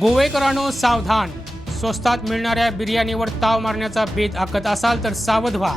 गोवेकरांनो सावधान. स्वस्तात मिळणाऱ्या बिर्याणीवर ताव मारण्याचा बेत आखत असाल तर सावध व्हा.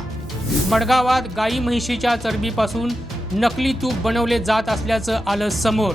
मडगावात गाई म्हैशीच्या चरबीपासून नकली तूप बनवले जात असल्याचं आलं समोर.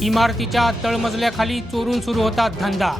इमारतीच्या तळमजल्याखाली चोरून सुरू होता धंदा.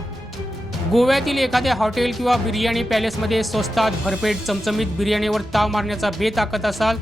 गोव्यातील एखाद्या हॉटेल किंवा बिर्याणी पॅलेसमध्ये स्वस्तात भरपेट चमचमीत बिर्याणीवर ताव मारण्याचा बेत आखत असाल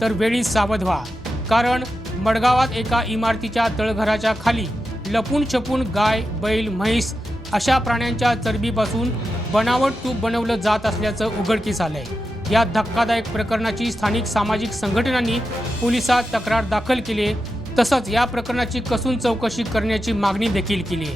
तर वेळी सावध व्हा. कारण मडगावात एका इमारतीच्या तळघराच्या खाली लपून छपून गाय बैल म्हैस अशा प्राण्यांच्या चरबीपासून बनावट तूप बनवलं जात असल्याचं उघडकीस आलंय. या धक्कादायक प्रकरणाची स्थानिक सामाजिक संघटनांनी पोलिसात तक्रार दाखल केली तसंच या प्रकरणाची कसून चौकशी करण्याची मागणी देखील केली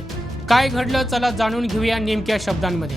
काय घडलं चला जाणून घेऊया नेमक्या शब्दांमध्ये.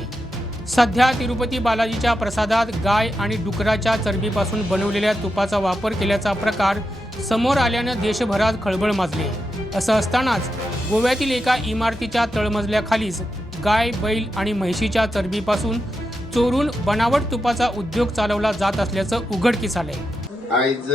सध्या तिरुपती बालाजीच्या प्रसादात गाय आणि डुकराच्या चरबीपासून बनवलेल्या तुपाचा वापर केल्याचा प्रकार समोर आल्यानं देशभरात खळबळ माजली असं असतानाच गोव्यातील एका इमारतीच्या तळमजल्याखालीच गाय बैल आणि म्हैशीच्या चरबीपासून चोरून बनावट तुपाचा उद्योग चालवला जात असल्याचं उघडकीस आलंय. आयज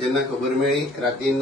जेन्ना खबर मेळ्ळी रातीन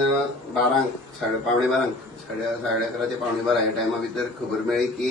बारांक साडे पावणे बारांक साडे साडे अकरा ते पावणे बारा ह्या टायमा भितर खबर मेळ्ळी की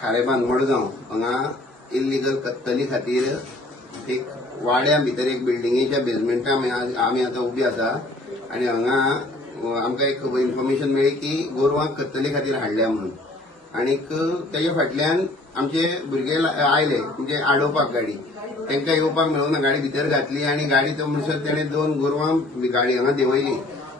खारेबांद मडगांव हांगा इल्लीगल कत्तली खातीर एक वाड्या भितर एक बिल्डिंगेच्या बेजमेंटा आमी आतां उबी आसा. आनी हांगा आमकां एक इन्फॉर्मेशन मेळ्ळी की गोरवांक कत्तले खातीर हाडल्या म्हणून. आनीक तेजे फाटल्यान आमचे भुरगे आयले म्हणजे आडोवपाक गाडी. तांकां येवपाक मेळूना गाडी भितर घातली आनी गाडी तो म्हणसर ताणें दोन गोरवां गाडी हांगा देंवयली.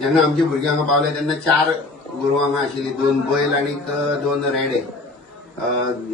जेन्ना आमचे भुरगे हांगा पावले तेन्ना चार गोरवां हांगा आशिल्ली दोन बैल आनीक दोन रेडे.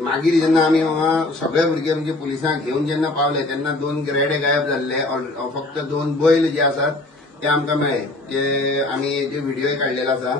मागीर जेन्ना आमी हांगा सगळे भुरगे म्हणजे पुलिसांक घेवन जेन्ना पावले तेन्ना दोन रेडे गायब जाल्ले. फक्त दोन बैल जे आसात ते आमकां मेळ्ळे. जे आमी जे व्हिडिओय काडलेलो आसा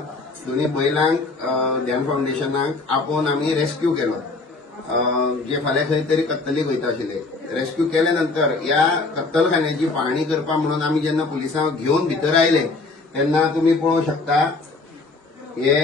दोनी बैलांक ध्यान फाउंडेशनाक आपोवन आमी रेस्क्यू केलो. जे फाल्यां खंय तरी कत्तलीक वयता आशिल्ले. रेस्क्यू केले नंतर ह्या कत्तलखान्याची पाहणी करपा म्हणून आमी जेन्ना पुलिसांक घेवन भितर आयले तेन्ना तुमी पळोवंक शकता हे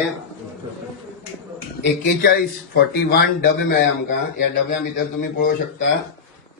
एकेचाळीस फॉर्टी वन डबे मेळ्ळे आमकां. ह्या डब्या भितर तुमी पळोवंक शकता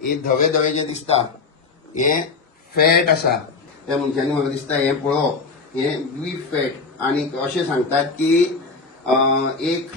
हे धवे धवे जे दिसता. हे फॅट आसा. त्या मनशांनी म्हाका दिसता हे पळोवप हे बीफ फॅट आणि अशें सांगतात की एक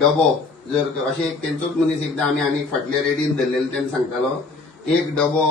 डबो जर अशें तेंचोच मनीस एकदां आमी आनी फाटले रेडीन धरलेलो तेन्ना सांगतालो एक डबो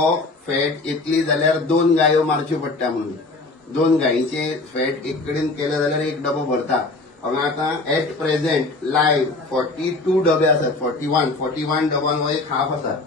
फॅट येतली जाल्यार दोन गायो मारच्यो पडटा म्हणून. दोन गायीचे फॅट एक कडेन केले जाल्यार एक डबो भरता. हांगा आतां at present live forty two डबे आसात फॉर्टी वन फॉर्टी वन डबान हो एक हाफ आसा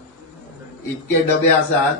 इतके डबे आसात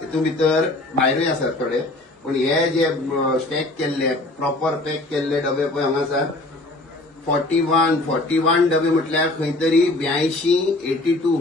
तितून भितर भायरूय आसात थोडे. पूण हे जे स्टॅक केल्ले प्रॉपर पॅक केल्ले डबे पळय हांगा आसात फॉर्टी वन फॉर्टी वन डबे म्हटल्यार खंय तरी ब्यांयशीं एटी टू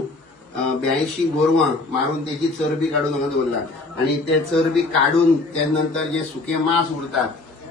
ब्यांयशीं गोरवां मारून तेची चरबी काडून हांगा दवरला. आणि ते चरबी काडून ते नंतर जे सुके मांस उरता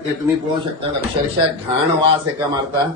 ते तुमी पळोवंक शकता. अक्षरशः घाण वास हेका मारता.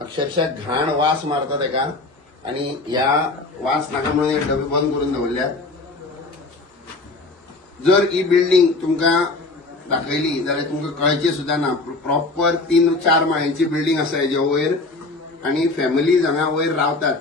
अक्षरशः घाण वास मारता तेका आणि ह्या वास नाका म्हणून हे डबे बंद करून दवरल्यात. जर ही बिल्डींग तुमकां दाखयली जाल्यार तुमकां कळचें सुद्दां ना. प्रॉपर तीन चार माळ्यांची बिल्डींग आसा हेज्या वयर आनी फॅमिलीज हांगा वयर रावतात.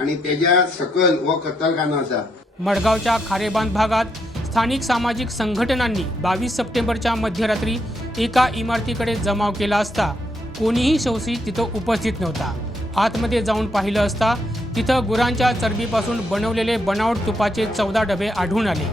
आनी तेज्या सकयल हो कत्तलखानो आसा. मडगावच्या खारेबांध भागात स्थानिक सामाजिक संघटनांनी बावीस सप्टेंबरच्या मध्यरात्री एका इमारतीकडे जमाव केला असता कोणीही शौसी तिथं उपस्थित नव्हता. आतमध्ये जाऊन पाहिलं असता तिथं गुरांच्या चरबीपासून बनवलेले बनावट तुपाचे चौदा डबे आढळून आले.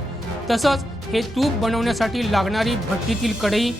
तसंच हे तूप बनवण्यासाठी लागणारी भट्टीतील कढई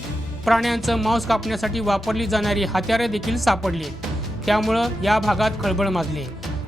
प्राण्यांचं मांस कापण्यासाठी वापरली जाणारी हत्यारे देखील सापडली. त्यामुळं या भागात खळबळ माजली.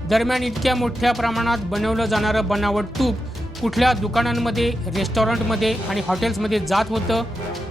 दरम्यान इतक्या मोठ्या प्रमाणात बनवलं जाणारं बनावट तूप कुठल्या दुकानांमध्ये रेस्टॉरंटमध्ये आणि हॉटेल्समध्ये जात होतं?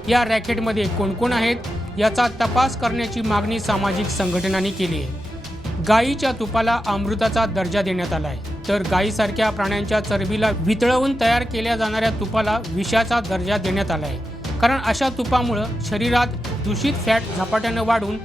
या रॅकेटमध्ये कोण कोण आहेत? याचा तपास करण्याची मागणी सामाजिक संघटनांनी केली आहे. गायीच्या तुपाला अमृताचा दर्जा देण्यात आला आहे तर गायीसारख्या प्राण्यांच्या चरबीला वितळवून तयार केल्या जाणाऱ्या तुपाला विषाचा दर्जा देण्यात आला आहे. कारण अशा तुपामुळं शरीरात दूषित फॅट झपाट्यानं वाढून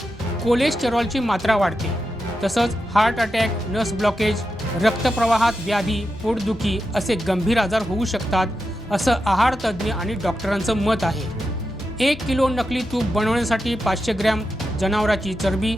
कोलेस्टेरॉलची मात्रा वाढते. तसंच हार्ट अटॅक नस ब्लॉकेज रक्तप्रवाहात व्याधी पोटदुखी असे गंभीर आजार होऊ शकतात असं आहार तज्ज्ञ आणि डॉक्टरांचं मत आहे. एक किलो नकली तूप बनवण्यासाठी पाचशे ग्रॅम जनावराची चरबी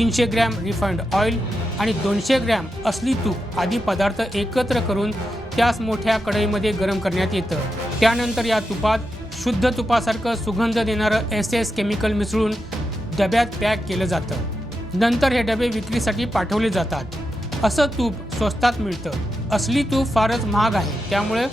तीनशे ग्रॅम रिफाईंड ऑइल आणि दोनशे ग्रॅम असली तूप आदी पदार्थ एकत्र करून त्यास मोठ्या कढईमध्ये गरम करण्यात येतं. त्यानंतर या तुपात शुद्ध तुपासारखं सुगंध देणारं एस एस केमिकल मिसळून डब्यात पॅक केलं जातं. नंतर हे डबे विक्रीसाठी पाठवले जातात. असं तूप स्वस्तात मिळतं. असली तूप फारच महाग आहे. त्यामुळे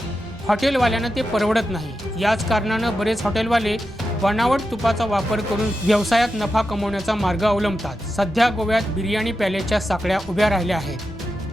हॉटेलवाल्यांना ते परवडत नाही. याच कारणानं बरेच हॉटेलवाले बनावट तुपाचा वापर करून व्यवसायात नफा कमवण्याचा मार्ग अवलंबतात. सध्या गोव्यात बिर्याणी पॅलेसच्या साखळ्या उभ्या राहिल्या आहेत.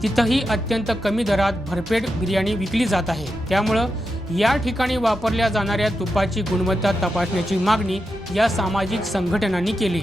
तिथंही अत्यंत कमी दरात भरपेट बिर्याणी विकली जात आहे. त्यामुळं या ठिकाणी वापरल्या जाणाऱ्या तुपाची गुणवत्ता तपासण्याची मागणी या सामाजिक संघटनांनी केली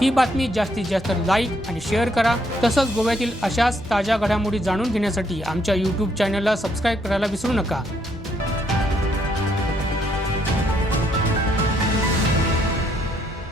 ही बातमी जास्तीत जास्त लाईक आणि शेअर करा. तसंच गोव्यातील अशाच ताज्या घडामोडी जाणून घेण्यासाठी आमच्या यूट्यूब चॅनलला सबस्क्राईब करायला विसरू नका.